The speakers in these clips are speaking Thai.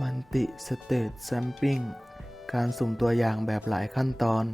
มันติสเต t แซมปิ้งการสุ่มตัวอย่างแบบหลายขั้นตอน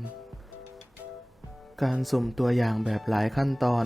การสุ่มตัวอย่างแบบหลายขั้นตอน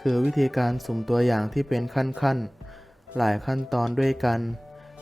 คือวิธีการสุ่มตัวอย่างที่เป็นขั้นขั้นๆหลายขั้นตอนด้วยกัน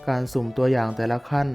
การสุ่มตัวอย่างแต่ละขั้น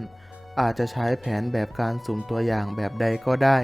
อาจจะใช้แผนแบบการสุ่มตัวอย่างแบบใดก็ได้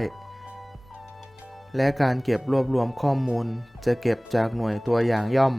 และการเก็บรวบรวมข้อมูลจะเก็บจากหน่วยตัวอย่างย่อม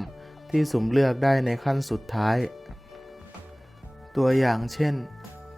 ที่สุ่มเลือกได้ในขั้นสุดท้าย ตัวอย่างเช่น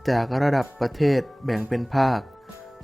จากระดับประเทศแบ่งเป็นภาค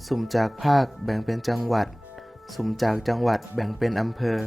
สุ่มจากภาคแบ่งเป็นจังหวัด สุ่มจากจังหวัดแบ่งเป็นอำเภอ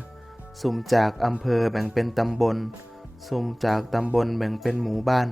สุ่มจากอำเภอแบ่งเป็นตำบล สุ่มจากตำบลแบ่งเป็นหมู่บ้าน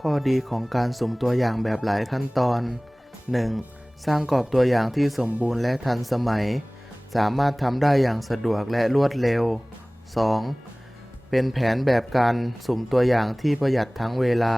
ข้อดีของการสุ่มตัวอย่างแบบหลายขั้นตอน 1. สร้างกรอบตัวอย่างที่สมบูรณ์และทันสมัย สามารถทำได้อย่างสะดวกและรวดเร็ว 2. เป็นแผนแบบการสุ่มตัวอย่างที่ประหยัดทั้งเวลา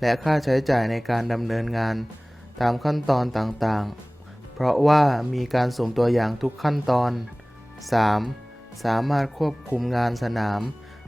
และค่าใช้จ่ายในการดำเนินงาน ตามขั้นตอนต่างๆ เพราะว่ามีการสุ่มตัวอย่างทุกขั้นตอน 3. สามารถควบคุมงานสนาม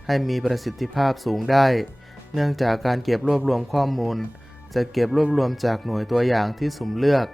ให้มีประสิทธิภาพสูงได้ เนื่องจากการเก็บรวบรวมข้อมูล จะเก็บรวบรวมจากหน่วยตัวอย่างที่สุ่มเลือก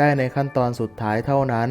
ได้ในขั้นตอนสุดท้ายเท่านั้น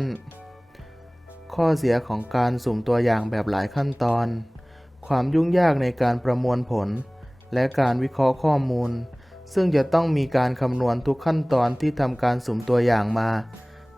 ข้อเสียของการสุ่มตัวอย่างแบบหลายขั้นตอน ความยุ่งยากในการประมวลผล และการวิเคราะห์ข้อมูล ซึ่งจะต้องมีการคำนวณทุกขั้นตอนที่ทำการสุ่มตัวอย่างมา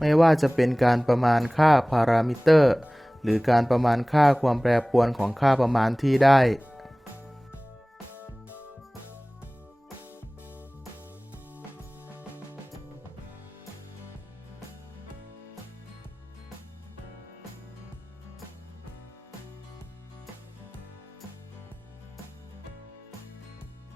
ไม่ว่าจะเป็นการประมาณค่าพารามิเตอร์ หรือการประมาณค่าความแปรปรวนของค่าประมาณที่ได้